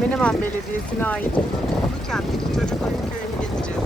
Menemen Belediyesi'ne ait Ulukent'teki çocuk oyun köyünü gezeceğiz.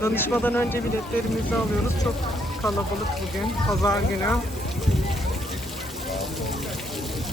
Danışmadan önce biletlerimizi alıyoruz. Çok kalabalık bugün. Pazar günü.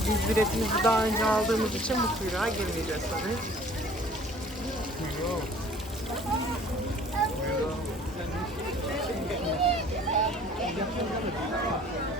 Biz biletimizi daha önce aldığımız için bu kuyruğa girmeyeceğiz tabii.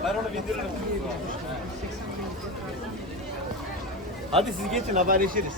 Ben onu bindiririm. Hadi siz geçin haberleşiriz.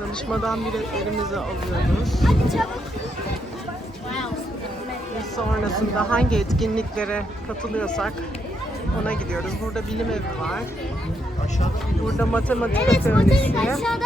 Danışmadan biletlerimizi alıyoruz. Biz sonrasında hangi etkinliklere katılıyorsak ona gidiyoruz. Burada bilim evi var. Burada matematik Evet, atölyesi, motorik aşağıda.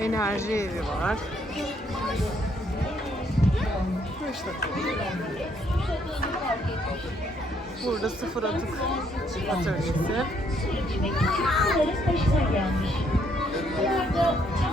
Enerji evi var. Burada sıfır atık atölyesi.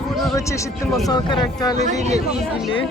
Burada da çeşitli masal karakterleriyle ilgili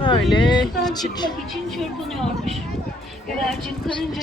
Böyle küçük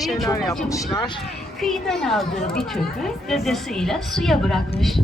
şeyler yapmışlar. Kıyıdan aldığı bir çöpü gagasıyla suya bırakmış.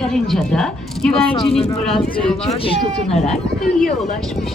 Karınca da güvercinin bıraktığı çöpe tutunarak kıyıya ulaşmış.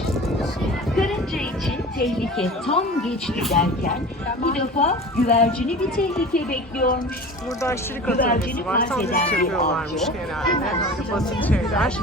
Karınca için tehlike tam geçti derken bu defa güvercini bir tehlike bekliyormuş. Burada aşçılık atölyesi var. Sandviç yapıyorlarmış genelde. Böyle basit şeyler.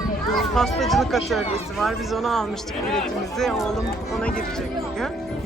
Pastacılık atölyesi var. Biz onu almıştık biletimizi. Oğlum ona girecek bugün.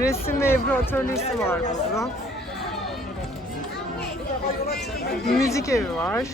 Resim ve Ebru atölyesi var burada. Müzik evi var.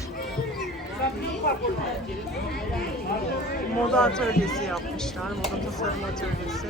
Moda atölyesi yapmışlar. Moda tasarım atölyesi.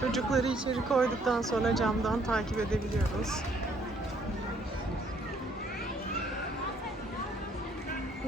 Çocukları içeri koyduktan sonra camdan takip edebiliyoruz.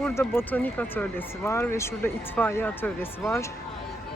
Burada botanik atölyesi var ve şurada itfaiye atölyesi var.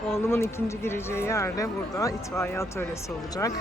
Oğlumun ikinci gireceği yerde burada itfaiye atölyesi olacak.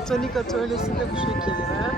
Botanik atölyesi de bu şekilde.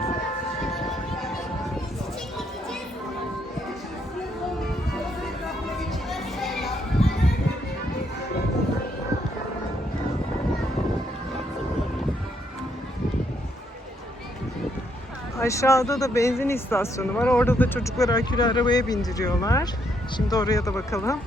Aşağıda da benzin istasyonu var. Orada da çocukları akülü arabaya bindiriyorlar. Şimdi oraya da bakalım.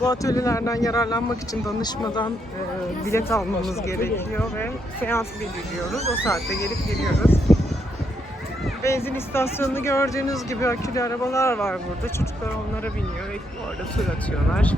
Bu atölyelerden yararlanmak için danışmadan e, bilet almamız gerekiyor ve seans belirliyoruz. O saatte gelip geliyoruz. Benzin istasyonunu gördüğünüz gibi akülü arabalar var burada. Çocuklar onlara biniyor ve orada tur atıyorlar.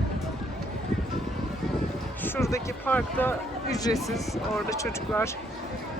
Şuradaki parkta ücretsiz. Orada çocuklar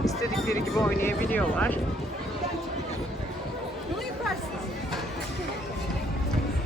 istedikleri gibi oynayabiliyorlar.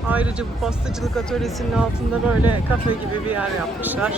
Ayrıca bu pastacılık atölyesinin altında böyle kafe gibi bir yer yapmışlar.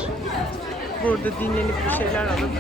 Burada dinlenip bir şeyler alıp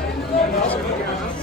içebiliyoruz.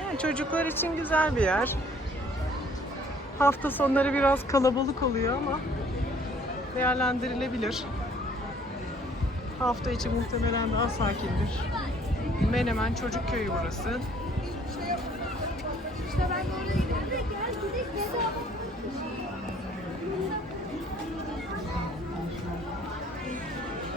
Yani çocuklar için güzel bir yer. Hafta sonları biraz kalabalık oluyor ama değerlendirilebilir. Hafta içi muhtemelen daha sakindir. Menemen Çocuk Köyü burası.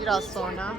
Biraz sonra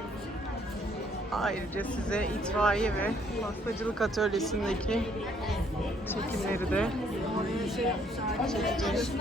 Ayrıca size itfaiye ve pastacılık atölyesindeki çekimleri de çekeceğiz.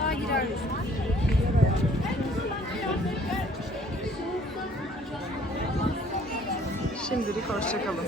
Şimdilik hoşçakalın.